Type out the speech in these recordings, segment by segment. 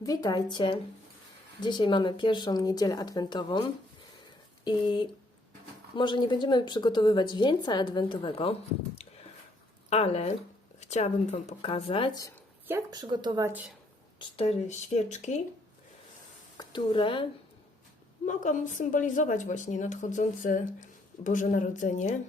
Witajcie. Dzisiaj mamy pierwszą niedzielę adwentową i może nie będziemy przygotowywać więcej adwentowego, ale chciałabym Wam pokazać, jak przygotować cztery świeczki, które mogą symbolizować właśnie nadchodzące Boże Narodzenie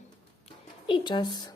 i czas,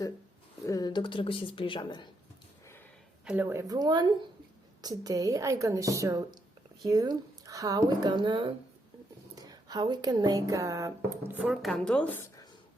y, do którego się zbliżamy. Hello everyone. Today I'm gonna show you how we gonna how we can make uh, four candles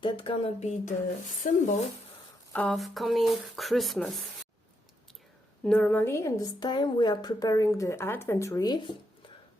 that gonna be the symbol of coming Christmas. Normally in this time we are preparing the Advent wreath,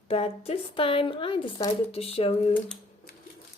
but this time I decided to show you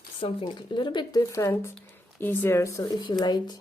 something a little bit different, easier. So if you like,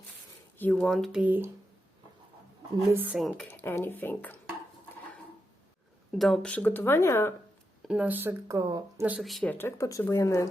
you won't be missing anything. Do przygotowania naszego, naszych świeczek potrzebujemy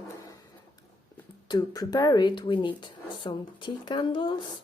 to prepare it we need some tea candles,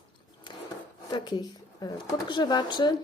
takich e, podgrzewaczy.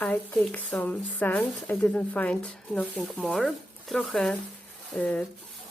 I take some sand. I didn't find nothing more. Trochę e,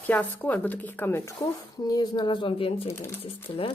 piasku albo takich kamyczków. Nie znalazłam więcej, więc jest tyle.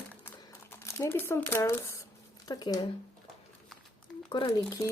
Maybe some pearls. Takie koraliki.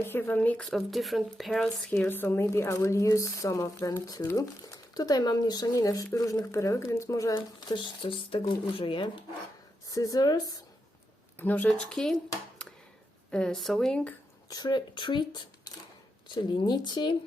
I have a mix of different pearls here, so maybe I will use some of them too. Tutaj mam mieszaninę sz- różnych perełek, więc może też coś z tego użyję. Scissors, nożyczki, e, sewing tre- treat, czyli nici,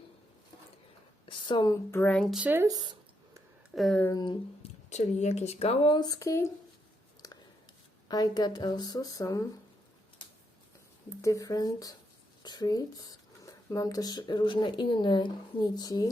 some branches, czyli jakieś gałązki. I got also some different treats. Mam też różne inne nici,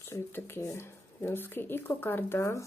czyli takie wiązki i kokarda.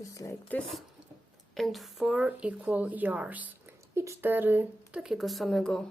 Just like this. And four equal yards. I cztery takiego samego,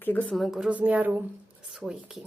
takiego samego rozmiaru słoiki.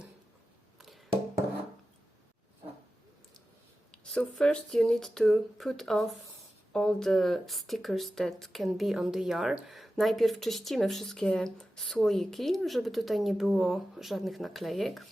So first you need to put off all the stickers that can be on the jar. Najpierw czyścimy wszystkie słoiki, żeby tutaj nie było żadnych naklejek.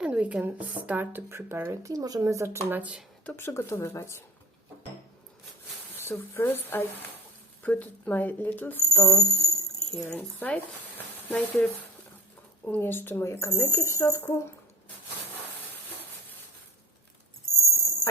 And we can start to prepare it. I możemy zaczynać to przygotowywać. So first I put my little stones here inside. Najpierw umieszczę moje kamyki w środku.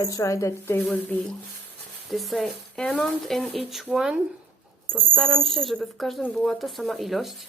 I try that they will be the same amount in each one. Postaram się, żeby w każdym była ta sama ilość.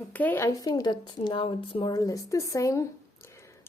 Okay, I think that now it's more or less the same.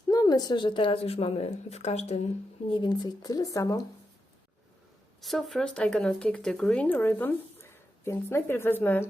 No, myślę, że teraz już mamy w każdym mniej więcej tyle samo. So first I'm gonna take the green ribbon. Więc najpierw wezmę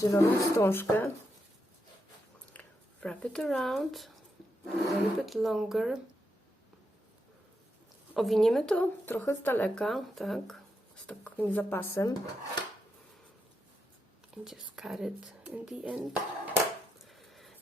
zieloną wstążkę. Wrap it around a little bit longer. Owiniemy to trochę z daleka, tak, z takim zapasem. And just cut it in the end.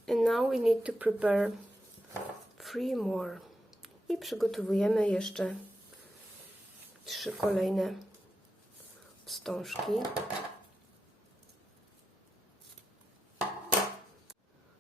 And now we need to prepare three more. I przygotowujemy jeszcze trzy kolejne wstążki.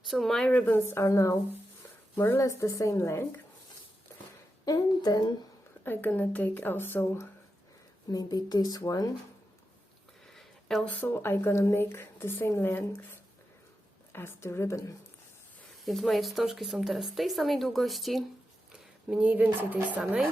So my ribbons are now more or less the same length. And then I'm gonna take also maybe this one. Also, I'm gonna make the same length as the ribbon. Więc moje wstążki są teraz tej samej długości, mniej więcej tej samej.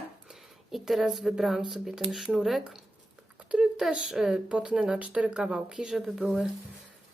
I teraz wybrałam sobie ten sznurek, który też y, potnę na cztery kawałki, żeby były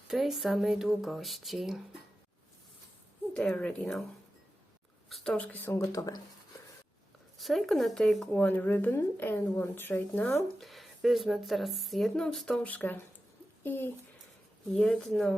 tej samej długości. They're ready now. Wstążki są gotowe. So I'm gonna take one ribbon and one thread now. Wezmę teraz jedną wstążkę i jedną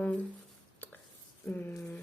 mm,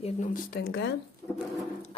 jedną wstęgę.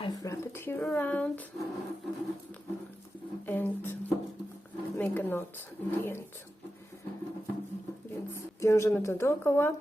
I wrap it here around and make a knot in the end. Więc wiążemy to dookoła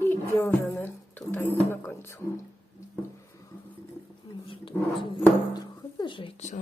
i wiążemy tutaj na końcu. Trochę wyżej, co?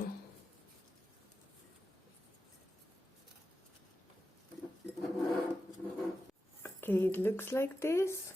Okay, it looks like this.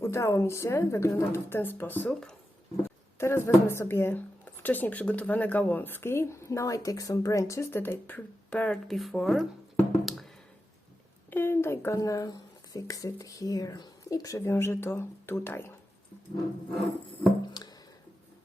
Udało mi się, wygląda to w ten sposób. Teraz wezmę sobie wcześniej przygotowane gałązki. Now I take some branches that I prepared before and I gonna fix it here. I przewiążę to tutaj.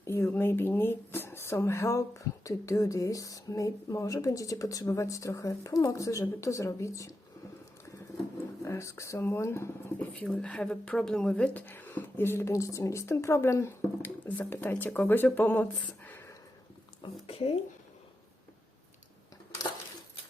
You maybe need some help to do this. May, może będziecie potrzebować trochę pomocy, żeby to zrobić. Ask someone if you have a problem with it. Jeżeli będziecie mieli z tym problem, zapytajcie kogoś o pomoc. Okay.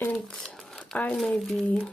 And I maybe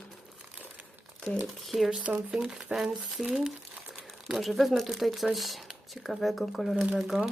take here something fancy. Może wezmę tutaj coś ciekawego, kolorowego.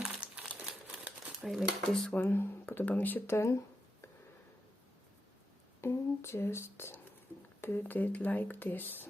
I like this one. Podoba mi się ten. And just put it like this.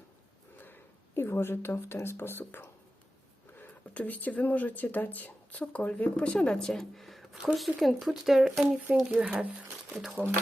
I włożę to w ten sposób. Oczywiście Wy możecie dać cokolwiek posiadacie. Of course you can put there anything you have at home.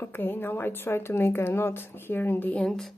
Okay, now I try to make a knot here in the end,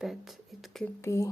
but it could be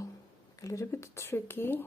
a little bit tricky.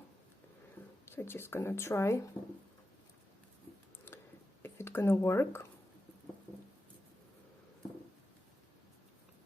So just gonna try if it's gonna work.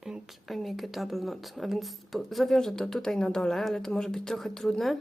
And I make a double knot. A więc zawiążę to tutaj na dole, ale to może być trochę trudne.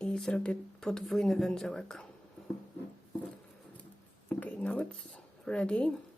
I zrobię podwójny węzełek. Okay, now it's ready.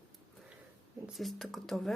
Więc jest to gotowe.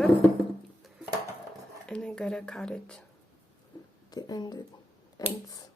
And I gotta cut it. The end, ends.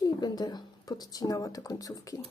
I będę podcinała te końcówki.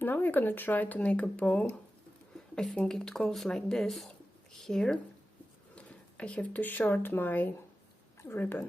Now we're gonna try to make a bow. I think it goes like this. Here. I have to short my ribbon.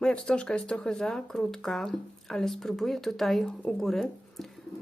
Moja wstążka jest trochę za krótka, ale spróbuję tutaj u góry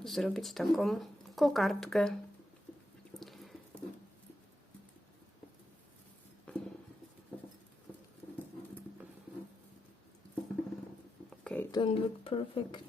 zrobić taką kokardkę. Okay, don't look perfect,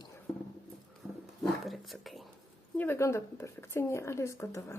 but it's okay. Nie wygląda perfekcyjnie, ale jest gotowa.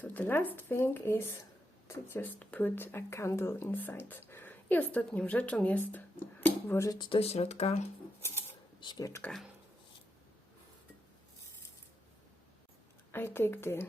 So the last thing is to just put a candle inside. I ostatnią rzeczą jest włożyć do środka świeczkę. I take the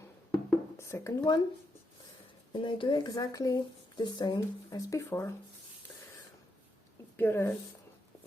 second one and I do exactly the same as before. Biorę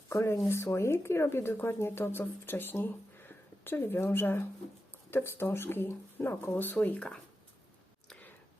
kolejny słoik i robię dokładnie to, co wcześniej, czyli wiążę te wstążki naokoło słoika.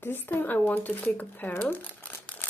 This time I want to take a pearl.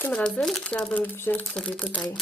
Tym razem chciałabym wziąć sobie tutaj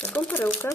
taką perełkę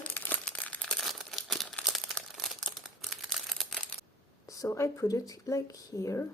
So I put it like here.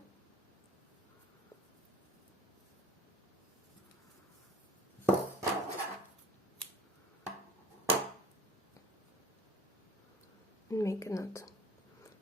Make a knot.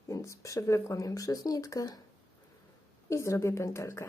Więc przewlekłam ją przez nitkę i zrobię pętelkę.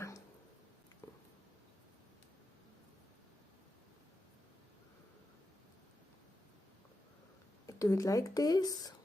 Do it like this.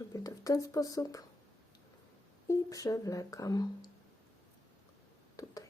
Robię to w ten sposób i przewlekam tutaj.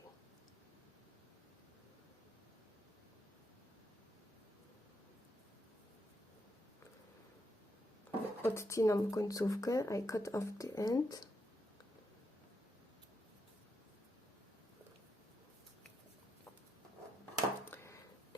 Odcinam końcówkę. I cut off the end.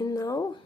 And now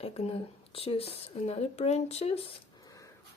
I'm gonna choose another branches.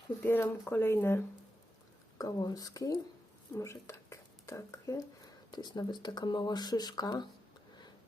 Wybieram kolejne gałązki. Może tak, takie. To jest nawet taka mała szyszka.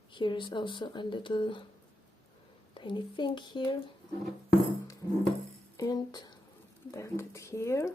Here is also a little tiny thing here. And bend it here.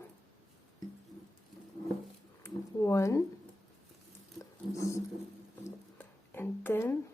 One. And then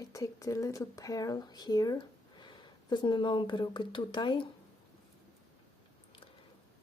I take the little pearl here. Wezmę małą perełkę tutaj.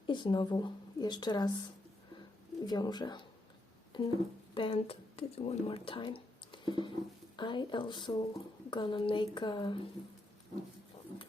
I znowu jeszcze raz wiąże. And bend this one more time. I also gonna make a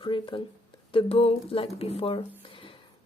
ribbon, the bow like before.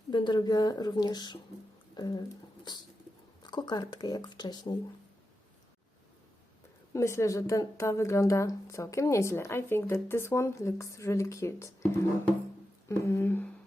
Będę robiła również y, kokardkę jak wcześniej. Myślę, że ten, ta wygląda całkiem nieźle. I think that this one looks really cute. Mm.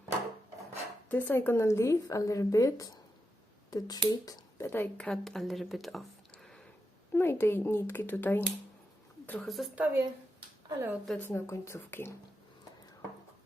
This I gonna leave a little bit, the treat, but I cut a little bit off. No i tej nitki tutaj trochę zostawię, ale odetnę końcówki.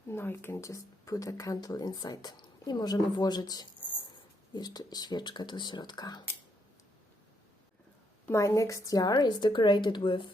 No I can just put a candle inside. I możemy włożyć jeszcze świeczkę do środka. My next jar is decorated with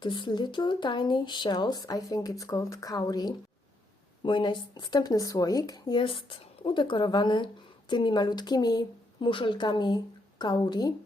these little tiny shells. I think it's called kauri. Mój następny słoik jest udekorowany tymi malutkimi muszelkami kauri.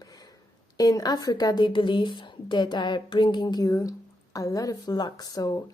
In Africa, they believe that they are bringing you a lot of luck, so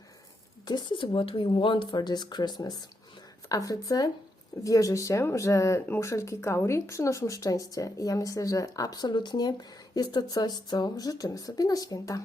this is what we want for this Christmas. W Afryce wierzy się, że muszelki kauri przynoszą szczęście i ja myślę, że absolutnie jest to coś, co życzymy sobie na święta.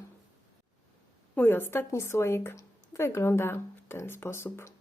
Mój ostatni słoik wygląda w ten sposób.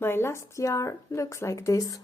My last jar looks like this.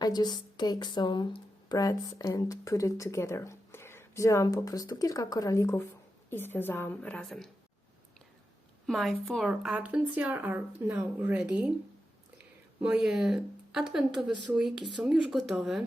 I just take some breads and put it together. Wzięłam po prostu kilka koralików i związałam razem. My four advent jar are now ready. Moje adwentowe słoiki są już gotowe.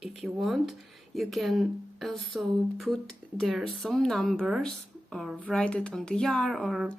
If you want, you can also put there some numbers or write it on the jar or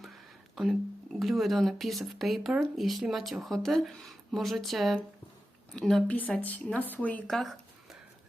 on a, glue it on a piece of paper. Jeśli macie ochotę, możecie napisać na słoikach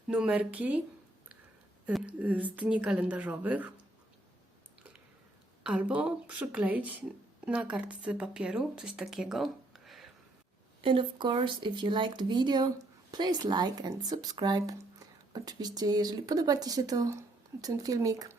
numerki y, z dni kalendarzowych albo przykleić na kartce papieru, coś takiego. And of course, if you liked the video, please like and subscribe. Oczywiście, jeżeli podoba Ci się to, ten filmik,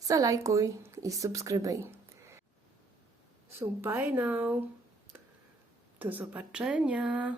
zalajkuj i subskrybuj. So bye now. Do zobaczenia.